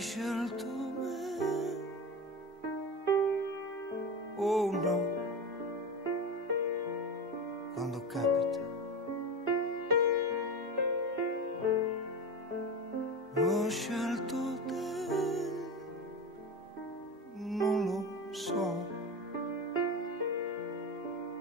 scelto me? O oh no. Quando capita. Ho scelto te. Non lo so.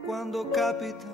Quando capita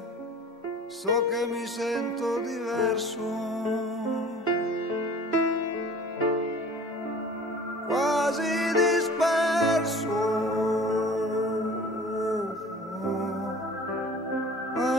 so che mi sento diverso.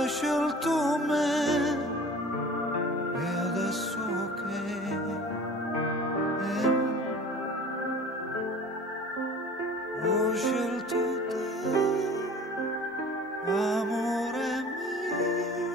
Scelto me e adesso che eh, ho scelto te, amore mio.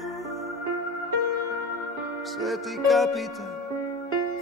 Se ti capita,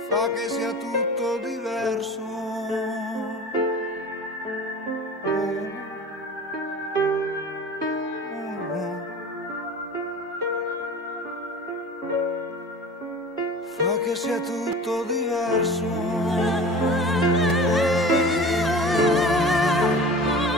fa che sia tutto diverso. Fa che sia tutto diverso.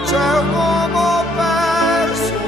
C'è un uomo perso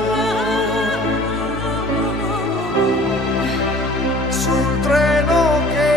sul treno che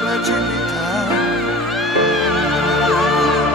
precipita,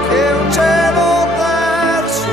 che un cielo terzo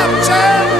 accendi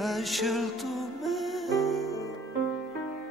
hai scelto me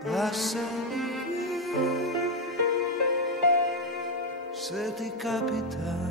passa di qui se ti capita